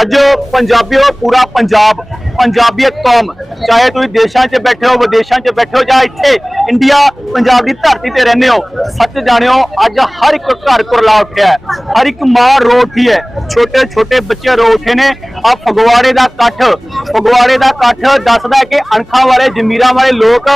ਅੱਜ ਪੰਜਾਬੀਓ ਪੂਰਾ ਪੰਜਾਬ ਪੰਜਾਬੀਅਤ ਕੌਮ, ਚਾਹੇ ਤੁਸੀਂ ਦੇਸ਼ਾਂ 'ਚ ਬੈਠੇ ਹੋ, ਵਿਦੇਸ਼ਾਂ 'ਚ ਬੈਠੇ ਹੋ, ਜਾਂ ਇੱਥੇ ਇੰਡੀਆ, ਪੰਜਾਬ ਦੀ ਧਰਤੀ ਤੇ ਰਹਿੰਦੇ ਹੋ, ਸੱਚ ਜਾਣਿਓ, ਅੱਜ ਹਰ ਇੱਕ ਘਰ ਕੁਰਲਾ ਉੱਠਿਆ ਹੈ। ਹਰ ਇੱਕ ਮਾਂ ਰੋ ਉੱਠੀ ਹੈ। ਛੋਟੇ ਛੋਟੇ ਬੱਚੇ ਰੋ ਉੱਠੇ ਨੇ। ਆ ਫਗਵਾੜੇ ਦਾ ਇਕੱਠ, ਫਗਵਾੜੇ ਦਾ ਇਕੱਠ ਦੱਸਦਾ ਕਿ ਅਣਖਾਂ ਵਾਲੇ, ਜ਼ਮੀਰਾਂ ਵਾਲੇ ਲੋਕ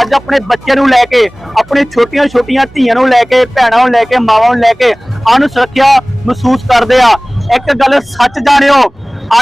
ਅੱਜ ਆਪਣੇ ਬੱਚੇ ਨੂੰ ਲੈ ਕੇ, ਆਪਣੇ ਛੋਟੀਆਂ ਛੋਟੀਆਂ ਧੀਆਂ ਨੂੰ ਲੈ ਕੇ, ਭੈਣਾਂ ਨੂੰ ਲੈ ਕੇ, ਮਾਵਾਂ ਨੂੰ ਲੈ ਕੇ ਅਣਸੁਰੱਖਿਆ ਮਹਿਸੂਸ ਕਰਦੇ ਆ। ਇੱਕ ਗੱਲ ਸੱਚ ਜਾਣਿਓ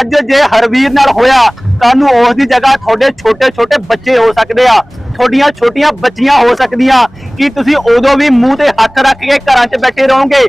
ਅੱਜ ਜੇ ਹਰਵੀਰ ਨਾਲ ਹੋਇਆ ਕੱਲ ਨੂੰ ਉਸ ਦੀ ਜਗ੍ਹਾ ਤੁਹਾਡੇ ਛੋਟੇ ਛੋਟੇ ਬੱਚੇ ਹੋ ਸਕਦੇ ਆ। ਤੁਹਾਡੀਆਂ ਛੋਟੀਆਂ ਬੱਚੀਆਂ ਹੋ ਸਕਦੀਆਂ। ਕਿ ਤੁਸੀਂ ਉਦੋਂ ਵੀ ਮੂੰਹ ਤੇ ਹੱਥ ਰੱਖ ਕੇ ਘਰਾਂ 'ਚ ਬੈਠੇ ਰਹੋਗੇ?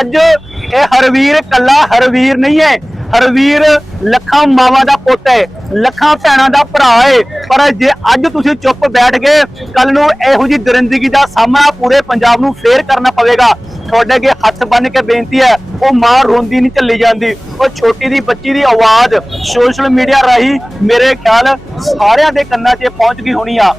ਅੱਜ ਇਹ ਹਰਵੀਰ ਕੱਲਾ ਹਰਵੀਰ ਨਹੀਂ ਹੈ। ਹਰਵੀਰ ਲੱਖਾਂ ਮਾਵਾਂ ਦਾ ਪੁੱਤ ਹੈ, ਲੱਖਾਂ ਭੈਣਾਂ ਦਾ ਭਰਾ ਹੈ। ਪਰ ਜੇ ਅੱਜ ਤੁਸੀਂ ਚੁੱਪ ਬੈਠ ਗਏ ਕੱਲ ਨੂੰ ਇਹੋ ਜੀ ਦਰਿੰਦਗੀ ਦਾ ਸਾਹਮਣਾ ਪੂਰੇ ਪੰਜਾਬ ਨੂੰ ਫੇਰ ਕਰਨਾ ਪਵੇਗਾ, ਤੁਹਾਡੇ ਅੱਗੇ ਹੱਥ ਬੰਨ ਕੇ ਬੇਨਤੀ ਹੈ, ਉਹ ਮਾਂ ਰੋਂਦੀ ਨਹੀਂ ਚੱਲੀ ਜਾਂਦੀ। ਉਹ ਛੋਟੀ ਦੀ ਬੱਚੀ ਦੀ ਆਵਾਜ਼ ਸੋਸ਼ਲ ਮੀਡੀਆ ਰਾਹੀਂ ਮੇਰੇ ਖਿਆਲ ਸਾਰਿਆਂ ਦੇ ਕੰਨਾਂ 'ਚ ਪਹੁੰਚ ਗਈ ਹੋਣੀ ਆ।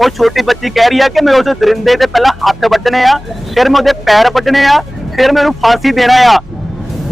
ਉਹ ਛੋਟੀ ਬੱਚੀ ਕਹਿ ਰਹੀ ਆ ਕਿ ਮੈਂ ਉਸ ਦਰਿੰਦੇ ਤੇ ਪਹਿਲਾਂ ਹੱਥ ਵੱਢਣੇ ਆ, ਫਿਰ ਮੈਂ ਉਹਦੇ ਪੈਰ ਵੱਢਣੇ ਆ, ਫਿਰ ਮੈਂ ਉਹਨੂੰ ਫਾਂਸੀ ਦੇਣਾ ਆ।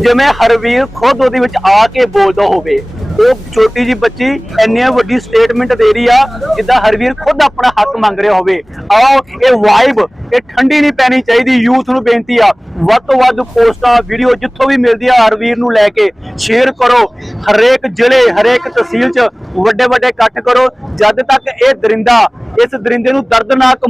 ਜਿਵੇਂ ਹਰਵੀਰ ਖੁਦ ਉਹਦੇ ਵਿੱਚ ਆ ਕੇ ਬੋਲਦਾ ਹੋਵੇ। ਉਹ ਛੋਟੀ ਜੀ ਬੱਚੀ ਇੰਨੀ ਵੱਡੀ ਸਟੇਟਮੈਂਟ ਦੇ ਰਹੀ ਆ, ਜਿੱਦਾਂ ਹਰਵੀਰ ਖੁਦ ਆਪਣਾ ਹੱਕ ਮੰਗ ਰਿਹਾ ਹੋਵੇ। ਆਓ, ਇਹ ਵਾਈਬ ਇਹ ਠੰਡੀ ਨਹੀਂ ਪੈਣੀ ਚਾਹੀਦੀ ਯੂਥ ਨੂੰ ਬੇਨਤੀ ਆ। ਵੱਧ ਤੋਂ ਵੱਧ ਪੋਸਟਾਂ ਵੀਡੀਓ ਜਿੱਥੋਂ ਵੀ ਮਿਲਦੀ ਆ ਹਰਵੀਰ ਨੂੰ ਲੈ ਕੇ ਸ਼ੇਅਰ ਕਰੋ। ਹਰੇਕ ਜ਼ਿਲ੍ਹੇ, ਹਰੇਕ ਤਹਿਸੀਲ 'ਚ ਵੱਡੇ ਵੱਡੇ ਇਕੱਠ ਕਰੋ। ਜਦ ਤੱਕ ਇਹ ਦਰਿੰਦਾ, ਇਸ ਦਰਿੰਦੇ ਨੂੰ ਦਰਦਨਾਕ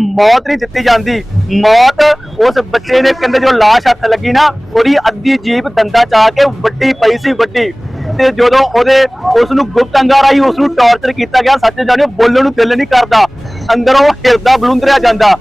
ਮੌਤ ਨਹੀਂ ਦਿੱਤੀ ਜਾਂਦੀ, ਮੌਤ ਉਸ ਬੱਚੇ ਨੇ ਕਹਿੰਦੇ ਜੋ ਲਾਸ਼ ਹੱਥ ਲੱਗੀ ਨਾ, ਉਹਦੀ ਅੱਧੀ ਜੀਭ ਦੰਦਾਂ ਚ ਆ ਕੇ ਵੱਡੀ ਪਈ ਸੀ, ਵੱਡੀ। ਤੇ ਜਦੋਂ ਉਹਦੇ ਉਸ ਨੂੰ ਗੁਪਤ ਅੰਗਾਂ ਰਾਹੀਂ ਉਸ ਨੂੰ ਟਾਰਚਰ ਕੀਤਾ ਗਿਆ, ਸੱਚ ਜਾਣਿਓ, ਬੋਲਣ ਨੂੰ ਦਿਲ ਨਹੀਂ ਕਰਦਾ। ਅੰਦਰੋਂ ਹਿਰਦਾ ਬਲੁੰਦਰਿਆ ਜਾਂਦਾ।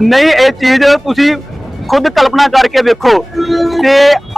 ਨਹੀਂ, ਇਹ ਚੀਜ਼ ਤੁਸੀਂ ਖੁਦ ਕਲਪਨਾ ਕਰਕੇ ਵੇਖੋ। ਤੇ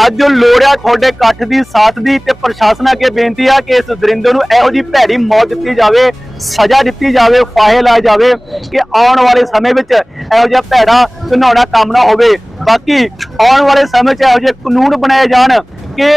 ਅੱਜ ਲੋੜ ਆ ਤੁਹਾਡੇ ਇਕੱਠ ਦੀ, ਸਾਥ ਦੀ ਤੇ ਪ੍ਰਸ਼ਾਸਨ ਅੱਗੇ ਬੇਨਤੀ ਆ ਕਿ ਇਸ ਦਰਿੰਦੇ ਨੂੰ ਇਹੋ ਜੀ ਭੈੜੀ ਮੌਤ ਦਿੱਤੀ ਜਾਵੇ, ਸਜ਼ਾ ਦਿੱਤੀ ਜਾਵੇ, ਫਾਹੇ ਲਾਇਆ ਜਾਵੇ ਕਿ ਆਉਣ ਵਾਲੇ ਸਮੇਂ ਵਿੱਚ ਇਹੋ ਜਿਹਾ ਭੈੜਾ ਘਿਨਾਉਣਾ ਕੰਮ ਨਾ ਹੋਵੇ। ਬਾਕੀ ਆਉਣ ਵਾਲੇ ਸਮੇਂ 'ਚ ਇਹੋ ਜਿਹੇ ਕਾਨੂੰਨ ਬਣਾਏ ਜਾਣ ਕਿ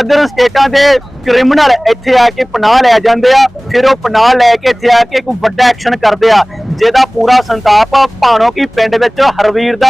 ਅਦਰ ਸਟੇਟਾਂ ਦੇ ਕ੍ਰਿਮੀਨਲ ਇੱਥੇ ਆ ਕੇ ਪਨਾਹ ਲੈ ਜਾਂਦੇ ਆ, ਫਿਰ ਉਹ ਪਨਾਹ ਲੈ ਕੇ ਇੱਥੇ ਆ ਕੇ ਕੋਈ ਵੱਡਾ ਐਕਸ਼ਨ ਕਰਦੇ ਆ। ਜਿਹਦਾ ਪੂਰਾ ਸੰਤਾਪ ਭਾਣੋ ਕੀ ਪਿੰਡ ਵਿੱਚ ਹਰਵੀਰ ਦਾ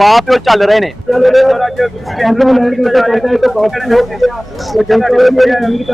ਮਾਂ ਪਿਓ ਚੱਲ ਰਹੇ ਨੇ।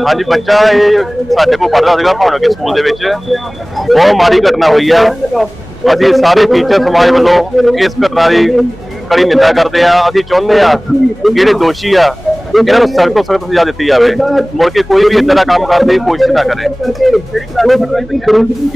ਹਾਂਜੀ, ਬੱਚਾ ਇਹ ਸਾਡੇ ਕੋਲ ਪੜ੍ਹਦਾ ਸੀਗਾ ਭਾਣੋ ਕੀ ਸਕੂਲ ਦੇ ਵਿੱਚ। ਬਹੁਤ ਮਾੜੀ ਘਟਨਾ ਹੋਈ ਆ। ਅਸੀਂ ਸਾਰੇ ਟੀਚਰ ਸਮਾਜ ਵੱਲੋਂ ਇਸ ਘਟਨਾ ਦੀ ਕੜੀ ਨਿੰਦਾ ਕਰਦੇ ਆ। ਅਸੀਂ ਚਾਹੁੰਦੇ ਆ ਜਿਹੜੇ ਦੋਸ਼ੀ ਆ ਇਹਨਾਂ ਨੂੰ ਸਖਤ ਤੋਂ ਸਖਤ ਸਜ਼ਾ ਦਿੱਤੀ ਜਾਵੇ। ਮੁੜ ਕੇ ਕੋਈ ਵੀ ਇਦਾਂ ਦਾ ਕੰਮ ਕਰਨ ਦੀ ਕੋਸ਼ਿਸ਼ ਨਾ ਕਰੇ।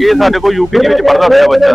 ਇਹ ਸਾਡੇ ਕੋਲ ਯੂਪੀ ਦੇ ਵਿੱਚ ਪੜ੍ਹਦਾ ਸੀਗਾ ਬੱਚਾ।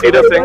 ਸੀਰਤ ਸਿੰਘ।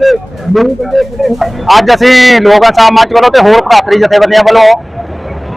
ਅੱਜ ਅਸੀਂ ਲੋਕ ਇਨਸਾਫ ਵੱਲੋਂ ਤੇ ਹੋਰ ਭਰਾਤਰੀ ਜਥੇਬੰਦੀਆਂ ਵੱਲੋਂ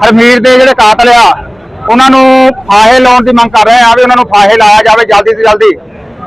ਹਰਮੀਰ ਦੇ ਜਿਹੜੇ ਕਾਤਲ ਆ, ਉਹਨਾਂ ਨੂੰ ਫਾਹੇ ਲਾਉਣ ਦੀ ਮੰਗ ਕਰ ਰਹੇ ਆ ਵੀ ਉਹਨਾਂ ਨੂੰ ਫਾਹੇ ਲਾਇਆ ਜਾਵੇ ਜਲਦੀ ਤੋਂ ਜਲਦੀ।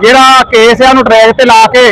ਜਿਹੜਾ ਕੇਸ ਆ ਉਹਨੂੰ ਟਰੈਕ ਤੇ ਲਾ ਕੇ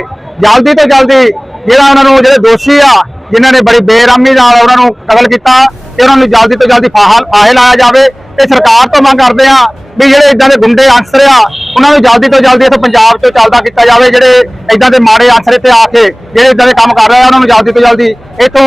ਜਲਦੀ ਤੋਂ ਜਲਦੀ ਜਿਹੜਾ ਉਹਨਾਂ ਨੂੰ ਜਿਹੜੇ ਦੋਸ਼ੀ ਆ ਜਿਨ੍ਹਾਂ ਨੇ ਬੜੀ ਬੇਰਹਿਮੀ ਨਾਲ ਉਹਨਾਂ ਨੂੰ ਕਤਲ ਕੀਤਾ ਤੇ ਉਹਨਾਂ ਨੂੰ ਜਲਦੀ ਤੋਂ ਜਲਦੀ ਫਾਹਾ ਫਾਹੇ ਲਾਇਆ ਜਾਵੇ ਤੇ ਸਰਕਾਰ ਤੋਂ ਮੰਗ ਕਰਦੇ ਆ ਵੀ ਜਿਹੜੇ ਇਦਾਂ ਦੇ ਗੁੰਡੇ ਅਨਸਰ ਆ, ਉਹਨਾਂ ਨੂੰ ਜਲਦੀ ਤੋਂ ਜਲਦੀ ਇੱਥੇ ਪੰਜਾਬ ਤੋਂ ਚੱਲਦਾ ਕੀਤਾ ਜਾਵੇ, ਜਿਹੜੇ ਇਦਾਂ ਦੇ ਮਾੜੇ ਅਨਸਰ ਇੱਥੇ ਆ ਕੇ ਜਿਹੜੇ ਇਦਾਂ ਦੇ ਕੰਮ ਕਰ ਰਹੇ ਆ, ਉਹਨਾਂ ਨੂੰ ਜਲਦੀ ਤੋਂ ਜਲਦੀ ਇੱਥੋਂ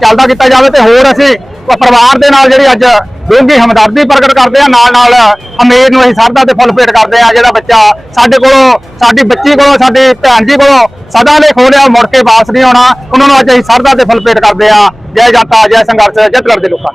ਚੱਲਦਾ ਕੀਤਾ ਜਾਵੇ ਤੇ ਹੋਰ ਅਸੀਂ ਪਰਿਵਾਰ ਦੇ ਨਾਲ ਜਿਹੜੀ ਅੱਜ ਡੂੰਘੀ ਹਮਦਰਦੀ ਪ੍ਰਗਟ ਕਰਦੇ ਆ, ਨਾਲ ਨਾਲ ਅਮੀਰ ਨੂੰ ਅਸੀਂ ਸਰਦਾ ਤੇ ਫੁੱਲ ਭੇਟ ਕਰਦੇ ਆ, ਜਿਹੜਾ ਬੱਚਾ ਸਾਡੇ ਕੋਲੋਂ, ਸਾਡੀ ਬੱਚੀ ਕੋਲੋਂ, ਸਾਡੀ ਭੈਣ ਜੀ ਕੋਲੋਂ ਸਦਾ ਲਈ ਖੋਲਿਆ ਮੁੜ ਕੇ ਵਾਪਸ ਨਹੀਂ ਆਉਣਾ। ਉਹਨਾਂ ਨੂੰ ਅੱਜ ਅਸੀਂ ਸਰਦਾ ਤੇ ਫੁੱਲ ਭੇਟ ਕਰਦੇ ਆ। ਜੈ ਜਨਤਾ, ਜੈ ਸੰਘਰਸ਼, ਜੈ ਕਰਦੇ ਲੋਕਾਂ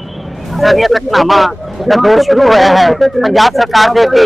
ਦੀਆਂ ਘਟਨਾਵਾਂ ਦਾ ਦੌਰ ਸ਼ੁਰੂ ਹੋਇਆ ਹੈ। ਪੰਜਾਬ ਸਰਕਾਰ ਦੇ ਅੱਗੇ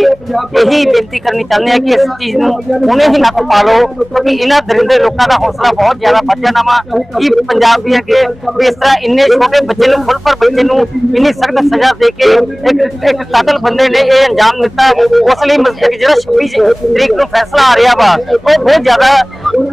ਇਹੀ ਬੇਨਤੀ ਕਰਨੀ ਚਾਹੁੰਦੇ ਆ ਕਿ ਇਸ ਚੀਜ਼ ਨੂੰ ਹੁਣੇ ਹੀ ਨੱਥ ਪਾ ਲਓ ਕਿਉਂਕਿ ਇਹਨਾਂ ਦਰਿੰਦੇ ਲੋਕਾਂ ਦਾ ਹੌਸਲਾ ਬਹੁਤ ਜ਼ਿਆਦਾ ਵੱਧ ਜਾਣਾ ਵਾ। ਕਿ ਪੰਜਾਬ ਵੀ ਅੱਗੇ ਇਸ ਤਰ੍ਹਾਂ ਇੰਨੇ ਛੋਟੇ ਬੱਚੇ ਨੂੰ ਫੁੱਲ ਪਰ ਬੱਚੇ ਨੂੰ ਇੰਨੀ ਸਖਤ ਸਜ਼ਾ ਦੇ ਕੇ ਇੱਕ ਇੱਕ ਕਾਤਲ ਬੰਦੇ ਨੇ ਇਹ ਅੰਜਾਮ ਦਿੱਤਾ। ਉਸ ਲਈ ਜਿਹੜਾ 26 ਤਰੀਕ ਨੂੰ ਫੈਸਲਾ ਆ ਰਿਹਾ ਵਾ, ਉਹ ਬਹੁਤ ਜ਼ਿਆਦਾ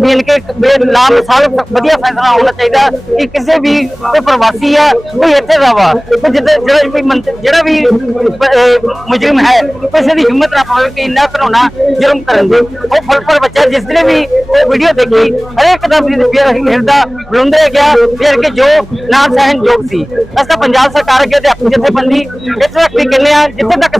ਮਿਲ ਕੇ ਬੇਨਾਮਿਸਾਲ ਵਧੀਆ ਫੈਸਲਾ ਹੋਣਾ ਚਾਹੀਦਾ ਕਿ ਕਿਸੇ ਵੀ ਕੋਈ ਪ੍ਰਵਾਸੀ ਆ, ਕੋਈ ਇੱਥੇ ਦਾ ਵਾ। ਕੋਈ ਜਿਹੜਾ ਵੀ ਮੰਤ- ਜਿਹੜਾ ਵੀ ਅਹ, ਮੁਜਰਮ ਹੈ ਕਿਸੇ ਦੀ ਹਿੰਮਤ ਨਾ ਪਾਵੇ ਕਿ ਇੰਨਾ ਘਰੋਣਾ ਜੁਰਮ ਕਰਨ ਦੀ। ਉਹ ਫੁੱਲਪੁਰ ਬੱਚਾ ਜਿਸ ਦਿਨ ਵੀ ਉਹ ਵੀਡੀਓ ਦੇਖੀ ਹਰੇਕ ਦਾ ਵੀ ਹਿਰਦਾ ਬੁਲੰਦਿਆ ਗਿਆ ਫਿਰ ਕਿ ਜੋ ਨਾ ਸਹਿਣ ਯੋਗ ਸੀ। ਅਸੀਂ ਪੰਜਾਬ ਸਰਕਾਰ ਅੱਗੇ ਤੇ ਆਪਣੀ ਜਥੇਬੰਦੀ ਇਸ ਵਕਤ ਵੀ ਕਹਿੰਦੇ ਆ ਜਿੱਥੇ ਤੱਕ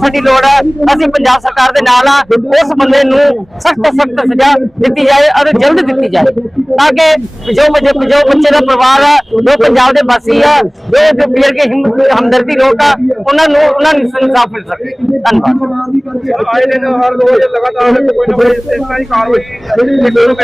ਸਾਡੀ ਲੋੜ ਹੈ ਅਸੀਂ ਪੰਜਾਬ ਸਰਕਾਰ ਦੇ ਨਾਲ ਆ ਉਸ ਬੰਦੇ ਨੂੰ ਸਖਤ ਸਖਤ ਸਜ਼ਾ ਦਿੱਤੀ ਜਾਏ ਅਤੇ ਜਲਦ ਦਿੱਤੀ ਜਾਏ। ਤਾਂ ਕਿ ਜੋ ਬੱਚੇ ਜੋ ਬੱਚੇ ਦਾ ਪਰਿਵਾਰ ਆ ਜੋ ਪੰਜਾਬ ਦੇ ਵਾਸੀ ਆ ਜੋ ਪੀਰ ਕੇ ਹਿੰਮ- ਹਮਦਰਦੀ ਲੋਕ ਆ ਉਹਨਾਂ ਨੂੰ ਉਹਨਾਂ ਨੂੰ ਇਨਸਾਫ ਮਿਲ ਸਕੇ। ਧੰਨਵਾਦ। ਆਏ ਦਿਨ ਹਰ ਰੋਜ਼ ਲਗਾਤਾਰ ਕੋਈ ਨਾ ਕੋਈ ਇਸ ਤਰ੍ਹਾਂ ਦੀ ਕਾਰਵਾਈ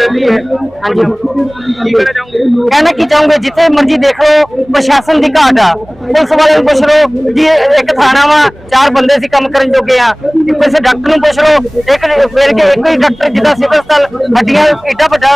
ਹੈ ਹਾਂਜੀ। ਕੀ ਕਹਿਣਾ ਚਾਹੋਗੇ? ਕਹਿਣਾ ਕੀ ਚਾਹੂੰਗੇ? ਜਿੱਥੇ ਮਰਜ਼ੀ ਦੇਖ ਲਓ ਪ੍ਰਸ਼ਾਸਨ ਦੀ ਘਾਟ ਆ। ਪੁਲਿਸ ਵਾਲੇ ਨੂੰ ਪੁੱਛ ਲਓ ਜੀ ਇੱਕ ਥਾਣਾ ਵਾ ਚਾਰ ਬੰਦੇ ਸੀ ਕੰਮ ਕਰਨ ਜੋਗੇ ਆ। ਕਿਸੇ ਡਾਕਟਰ ਨੂੰ ਪੁੱਛ ਲਓ ਇੱਕ ਫਿਰ ਕੇ ਇੱਕ ਹੀ ਡਾਕਟਰ ਜਿਹਦਾ ਸਿਵਲ ਹਸਪਤਾਲ ਹੱਡੀਆਂ ਏਡਾ ਵੱਡਾ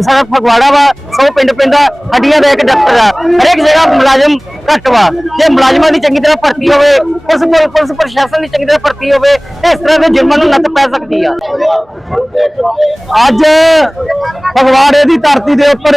ਸਾਰਾ ਫਗਵਾੜਾ ਵਾ 100 ਪਿੰਡ ਪੈਂਦਾ ਹੱਡੀਆਂ ਦਾ ਇੱਕ ਡਾਕਟਰ ਆ। ਹਰੇਕ ਜਗ੍ਹਾ ਮੁਲਾਜ਼ਮ ਘੱਟ ਵਾ। ਜੇ ਮੁਲਾਜ਼ਮਾਂ ਦੀ ਚੰਗੀ ਤਰ੍ਹਾਂ ਭਰਤੀ ਹੋਵੇ, ਪੁਲਿਸ ਪੁਲਿਸ ਪ੍ਰਸ਼ਾਸਨ ਦੀ ਚੰਗੀ ਤਰ੍ਹਾਂ ਭਰਤੀ ਹੋਵੇ, ਤੇ ਇਸ ਤਰ੍ਹਾਂ ਦੇ ਜੁਰਮਾਂ ਨੂੰ ਨੱਥ ਪੈ ਸਕਦੀ ਆ। ਅੱਜ ਫਗਵਾੜੇ ਦੀ ਧਰਤੀ ਦੇ ਉੱਪਰ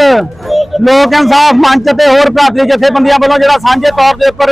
ਲੋਕ ਇਨਸਾਫ ਮੰਚ ਤੇ ਹੋਰ ਭਰਾਤਰੀ ਜਥੇਬੰਦੀਆਂ ਵੱਲੋਂ ਜਿਹੜਾ ਸਾਂਝੇ ਤੌਰ ਦੇ ਉੱਪਰ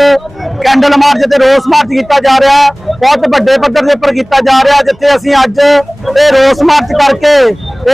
ਕੈਂਡਲ ਮਾਰਚ ਤੇ ਰੋਸ ਮਾਰਚ ਕੀਤਾ ਜਾ ਰਿਹਾ, ਬਹੁਤ ਵੱਡੇ ਪੱਧਰ ਦੇ ਉੱਪਰ ਕੀਤਾ ਜਾ ਰਿਹਾ, ਜਿੱਥੇ ਅਸੀਂ ਅੱਜ ਇਹ ਰੋਸ ਮਾਰਚ ਕਰਕੇ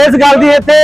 ਇਸ ਗੱਲ ਦੀ ਇੱਥੇ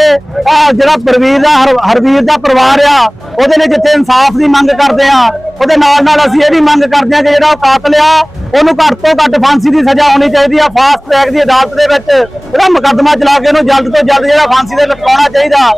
ਜਿਹੜਾ ਪ੍ਰਵੀਰ ਦਾ, ਹਰ- ਹਰਵੀਰ ਦਾ ਪਰਿਵਾਰ ਆ, ਉਹਦੇ ਲਈ ਜਿੱਥੇ ਇਨਸਾਫ ਦੀ ਮੰਗ ਕਰਦੇ ਆ, ਉਹਦੇ ਨਾਲ ਨਾਲ ਅਸੀਂ ਇਹ ਵੀ ਮੰਗ ਕਰਦੇ ਆ ਕਿ ਜਿਹੜਾ ਉਹ ਕਾਤਲ ਆ, ਉਹਨੂੰ ਘੱਟ ਤੋਂ ਘੱਟ ਫਾਂਸੀ ਦੀ ਸਜ਼ਾ ਹੋਣੀ ਚਾਹੀਦੀ ਆ, ਫਾਸਟ ਟਰੈਕ ਦੀ ਅਦਾਲਤ ਦੇ ਵਿੱਚ ਉਹਦਾ ਮੁਕੱਦਮਾ ਚਲਾ ਕੇ ਉਹਨੂੰ ਜਲਦ ਤੋਂ ਜਲਦ ਜਿਹੜਾ ਫਾਂਸੀ ਦੇ ਲਟਕਾਉਣਾ ਚਾਹੀਦਾ,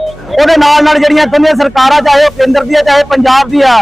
ਉਹਦੇ ਨਾਲ ਨਾਲ ਜਿਹੜੀਆਂ ਦੋਨੇ ਸਰਕਾਰਾਂ, ਚਾਹੇ ਉਹ ਕੇਂਦਰ ਦੀ ਆ ਚਾਹੇ ਪੰਜਾਬ ਦੀ ਆ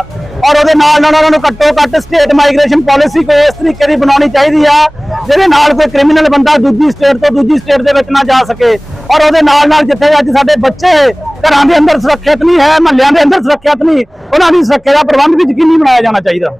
ਔਰ ਉਹਦੇ ਨਾਲ ਨਾਲ ਉਹਨਾਂ ਨੂੰ ਘੱਟੋ ਘੱਟ ਸਟੇਟ ਮਾਈਗ੍ਰੇਸ਼ਨ ਪਾਲਿਸੀ ਕੋਈ ਇਸ ਤਰੀਕੇ ਦੀ ਬਣਾਉਣੀ ਚਾਹੀਦੀ ਆ, ਜਿਹਦੇ ਨਾਲ ਕੋਈ ਕ੍ਰਿਮੀਨਲ ਬੰਦਾ ਦੂਜੀ ਸਟੇਟ ਤੋਂ ਦੂਜੀ ਸਟੇਟ ਦੇ ਵਿੱਚ ਨਾ ਜਾ ਸਕੇ। ਔਰ ਉਹਦੇ ਨਾਲ ਨਾਲ ਜਿੱਥੇ ਅੱਜ ਸਾਡੇ ਬੱਚੇ ਘਰਾਂ ਦੇ ਅੰਦਰ ਸੁਰੱਖਿਅਤ ਨਹੀਂ ਹੈ ਮਹੱਲਿਆਂ ਦੇ ਅੰਦਰ ਸੁਰੱਖਿਅਤ ਨਹੀਂ ਉਹਨਾਂ ਦੀ ਸੁਰੱਖਿਆ ਦਾ ਪ੍ਰਬੰਧ ਵੀ ਯਕੀਨੀ ਬਣਾਇਆ ਜਾਣਾ ਚਾਹੀਦਾ?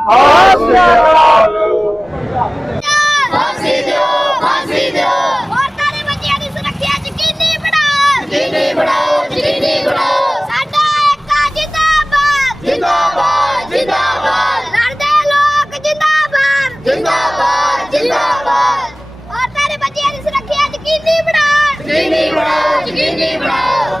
ਫਾਂਸੀ ਦਿਓ ਫਾਂਸੀ ਦਿਓ ਔਰਤਾਂ ਦੇ ਬੱਚਿਆਂ ਦੀ ਸੁਰੱਖਿਆ ਯਕੀਨੀ ਬਣਾਓ। ਯਕੀਨੀ ਬਣਾਓ ਯਕੀਨੀ ਬਣਾਓ ਸਾਡਾ ਏਕਾ ਜਿੰਦਾਬਾਦ ਜਿੰਦਾਬਾਦ ਜਿੰਦਾਬਾਦ ਲੜਦੇ ਲੋਕ ਜਿੰਦਾਬਾਦ ਜਿੰਦਾਬਾਦ ਜਿੰਦਾਬਾਦ ਔਰਤਾਂ ਦੇ ਬੱਚਿਆਂ ਦੀ ਸੁਰੱਖਿਆ ਯਕੀਨੀ ਬਣਾਓ ਯਕੀਨੀ ਬਣਾਓ ਯਕੀਨੀ ਬਣਾਓ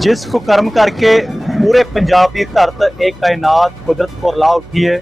ਜਿਸ ਕੁਕਰਮ ਕਰਕੇ ਪੂਰੇ ਪੰਜਾਬ ਦੀ ਧਰਤ ਇੱਕ ਕਾਇਨਾਤ ਕੁਦਰਤ ਕੋਲ ਲਾ ਉੱਠੀ ਹੈ,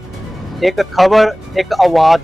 ਇੱਕ ਖਬਰ, ਇੱਕ ਆਵਾਜ਼।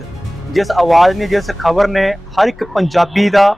ਜਿਸ ਆਵਾਜ਼ ਨੇ, ਜਿਸ ਖਬਰ ਨੇ ਹਰ ਇੱਕ ਪੰਜਾਬੀ ਦਾ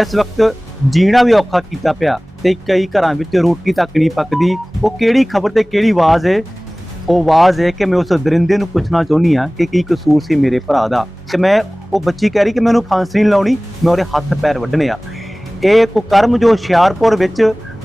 ਇਸ ਵਕਤ ਜੀਣਾ ਵੀ ਔਖਾ ਕੀਤਾ ਪਿਆ ਤੇ ਕਈ ਘਰਾਂ ਵਿੱਚ ਰੋਟੀ ਤੱਕ ਨਹੀਂ ਪੱਕਦੀ। ਉਹ ਕਿਹੜੀ ਖਬਰ ਤੇ ਕਿਹੜੀ ਆਵਾਜ਼ ਹੈ? ਉਹ ਆਵਾਜ਼ ਹੈ ਕਿ ਮੈਂ ਉਸ ਦਰਿੰਦੇ ਨੂੰ ਪੁੱਛਣਾ ਚਾਹੁੰਦੀ ਆ ਕਿ ਕੀ ਕਸੂਰ ਸੀ ਮੇਰੇ ਭਰਾ ਦਾ। ਕਿ ਮੈਂ ਉਹ ਬੱਚੀ ਕਹਿ ਰਹੀ ਕਿ ਮੈਨੂੰ ਫਾਂਸੀ ਨਹੀਂ ਲਾਉਣੀ, ਮੈਂ ਉਹਦੇ ਹੱਥ ਪੈਰ ਵੱਢਣੇ ਆ। ਇਹ ਕੁਕਰਮ ਜੋ ਹੁਸ਼ਿਆਰਪੁਰ ਵਿੱਚ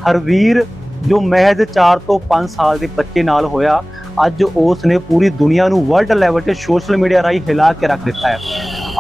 ਹਰਵੀਰ, ਜੋ ਮਹਿਜ਼ 4 ਤੋਂ 5 ਸਾਲ ਦੇ ਬੱਚੇ ਨਾਲ ਹੋਇਆ, ਅੱਜ ਉਸ ਨੇ ਪੂਰੀ ਦੁਨੀਆ ਨੂੰ ਵਰਲਡ ਲੈਵਲ ਤੇ ਸੋਸ਼ਲ ਮੀਡੀਆ ਰਾਹੀਂ ਹਿਲਾ ਕੇ ਰੱਖ ਦਿੱਤਾ ਹੈ।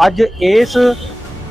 ਅੱਜ ਇਸ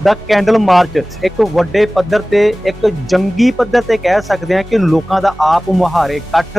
ਦਾ ਕੈਂਡਲ ਮਾਰਚ ਇੱਕ ਵੱਡੇ ਪੱਧਰ ਤੇ, ਇੱਕ ਜੰਗੀ ਪੱਧਰ ਤੇ ਕਹਿ ਸਕਦੇ ਹਾਂ ਕਿ ਲੋਕਾਂ ਦਾ ਆਪ ਮੁਹਾਰੇ ਇਕੱਠ,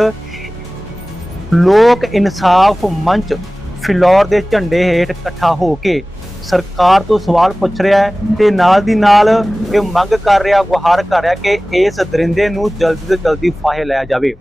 ਲੋਕ ਇਨਸਾਫ ਮੰਚ ਫਿਲੌਰ ਦੇ ਝੰਡੇ ਹੇਠ ਇਕੱਠਾ ਹੋ ਕੇ ਸਰਕਾਰ ਤੋਂ ਸਵਾਲ ਪੁੱਛ ਰਿਹਾ ਹੈ ਤੇ ਨਾਲ ਦੀ ਨਾਲ ਇਹ ਮੰਗ ਕਰ ਰਿਹਾ, ਗੁਹਾਰ ਕਰ ਰਿਹਾ ਕਿ ਇਸ ਦਰਿੰਦੇ ਨੂੰ ਜਲਦੀ ਤੋਂ ਜਲਦੀ ਫਾਹੇ ਲਿਆ ਜਾਵੇ।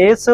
ਇਸ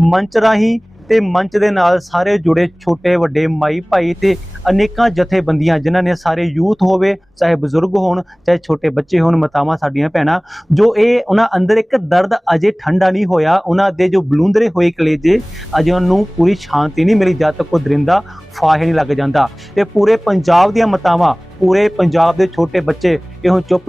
ਮੰਚ ਰਾਹੀਂ ਤੇ ਮੰਚ ਦੇ ਨਾਲ ਸਾਰੇ ਜੁੜੇ ਛੋਟੇ, ਵੱਡੇ ਮਾਈ ਭਾਈ ਤੇ ਅਨੇਕਾਂ ਜਥੇਬੰਦੀਆਂ, ਜਿਨ੍ਹਾਂ ਨੇ ਸਾਰੇ ਯੂਥ ਹੋਵੇ, ਚਾਹੇ ਬਜ਼ੁਰਗ ਹੋਣ, ਚਾਹੇ ਛੋਟੇ ਬੱਚੇ ਹੋਣ, ਮਾਤਾਵਾਂ ਸਾਡੀਆਂ ਭੈਣਾਂ, ਜੋ ਇਹ ਉਹਨਾਂ ਅੰਦਰ ਇੱਕ ਦਰਦ ਅਜੇ ਠੰਡਾ ਨਹੀਂ ਹੋਇਆ, ਉਹਨਾਂ ਦੇ ਜੋ ਬਲੂੰਦਰੇ ਹੋਏ ਕਲੇਜੇ, ਅਜੇ ਉਹਨੂੰ ਪੂਰੀ ਸ਼ਾਂਤੀ ਨਹੀਂ ਮਿਲੀ, ਜਦ ਤੱਕ ਉਹ ਦਰਿੰਦਾ ਫਾਹੇ ਨਹੀਂ ਲੱਗ ਜਾਂਦਾ। ਤੇ ਪੂਰੇ ਪੰਜਾਬ ਦੀਆਂ ਮਾਤਾਵਾਂ, ਪੂਰੇ ਪੰਜਾਬ ਦੇ ਛੋਟੇ ਬੱਚੇ ਇਹੋ ਚੁੱਪ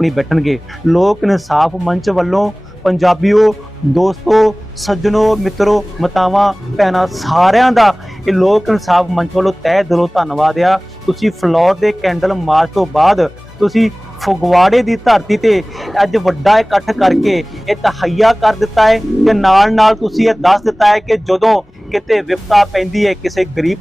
ਨਹੀਂ ਬੈਠਣਗੇ। ਲੋਕ ਇਨਸਾਫ ਮੰਚ ਵੱਲੋਂ ਪੰਜਾਬੀਓ ਦੋਸਤੋ, ਸੱਜਣੋ, ਮਿੱਤਰੋ, ਮਤਾਵਾਂ, ਭੈਣਾਂ ਸਾਰਿਆਂ ਦਾ ਇਹ ਲੋਕ ਇਨਸਾਫ ਮੰਚ ਵੱਲੋਂ ਤਹਿ ਦਿਲੋਂ ਧੰਨਵਾਦ ਆ। ਤੁਸੀਂ ਫਲੋਰ ਦੇ ਕੈਂਡਲ ਮਾਰਚ ਤੋਂ ਬਾਅਦ ਤੁਸੀਂ ਫਗਵਾੜੇ ਦੀ ਧਰਤੀ ਤੇ ਅੱਜ ਵੱਡਾ ਇਕੱਠ ਕਰਕੇ ਇਹ ਤਹਈਆ ਕਰ ਦਿੱਤਾ ਹੈ ਤੇ ਨਾਲ ਨਾਲ ਤੁਸੀਂ ਇਹ ਦੱਸ ਦਿੱਤਾ ਹੈ ਕਿ ਜਦੋਂ ਕਿਤੇ ਵਿਪਤਾ ਪੈਂਦੀ ਹੈ ਕਿਸੇ ਗਰੀਬ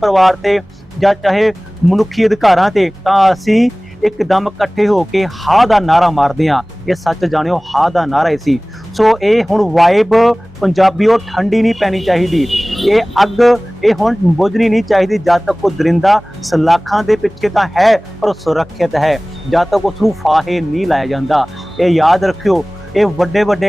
ਪਰਿਵਾਰ ਤੇ ਜਾਂ ਚਾਹੇ ਮਨੁੱਖੀ ਅਧਿਕਾਰਾਂ ਤੇ, ਤਾਂ ਅਸੀਂ ਇੱਕਦਮ ਇਕੱਠੇ ਹੋ ਕੇ ਹਾ ਦਾ ਨਾਰਾ ਮਾਰਦੇ ਆ ਇਹ ਸੱਚ ਜਾਣਿਓ, ਹਾ ਦਾ ਨਾਰਾ ਹੀ ਸੀ। ਸੋ ਇਹ ਹੁਣ ਵਾਈਬ ਪੰਜਾਬੀਓ ਠੰਡੀ ਨਹੀਂ ਪੈਣੀ ਚਾਹੀਦੀ। ਇਹ ਅੱਗ, ਇਹ ਹੁਣ ਬੁਝਣੀ ਨਹੀਂ ਚਾਹੀਦੀ। ਜਦ ਤੱਕ ਉਹ ਦਰਿੰਦਾ ਸਲਾਖਾਂ ਦੇ ਪਿੱਛੇ ਤਾਂ ਹੈ, ਪਰ ਉਹ ਸੁਰੱਖਿਅਤ ਹੈ। ਜਦ ਤੱਕ ਉਸ ਨੂੰ ਫਾਹੇ ਨਹੀਂ ਲਾਇਆ ਜਾਂਦਾ। ਇਹ ਯਾਦ ਰੱਖਿਓ, ਇਹ ਵੱਡੇ ਵੱਡੇ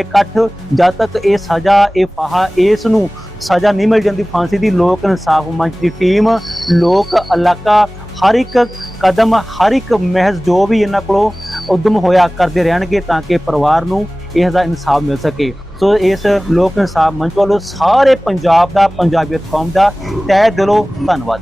ਇਕੱਠ, ਜਦ ਤੱਕ ਇਹ ਸਜ਼ਾ, ਇਹ ਫਾਹਾ, ਇਸ ਨੂੰ ਸਜ਼ਾ ਨਹੀਂ ਮਿਲ ਜਾਂਦੀ ਫਾਂਸੀ ਦੀ, ਲੋਕ ਇਨਸਾਫ ਮੰਚ ਦੀ ਟੀਮ, ਲੋਕ ਇਲਾਕਾ, ਹਰ ਇੱਕ ਕਦਮ ਹਰ ਇੱਕ ਮਹਿਜ਼ ਜੋ ਵੀ ਇਹਨਾਂ ਕੋਲੋਂ ਉਦਮ ਹੋਇਆ ਕਰਦੇ ਰਹਿਣਗੇ ਤਾਂ ਕਿ ਪਰਿਵਾਰ ਨੂੰ ਇਸ ਦਾ ਇਨਸਾਫ ਮਿਲ ਸਕੇ। ਸੋ ਇਸ ਲੋਕ ਇਨਸਾਫ ਮੰਚ ਵੱਲੋਂ ਸਾਰੇ ਪੰਜਾਬ ਦਾ, ਪੰਜਾਬੀਅਤ ਕੌਮ ਦਾ ਤਹਿ ਦਿਲੋਂ ਧੰਨਵਾਦ।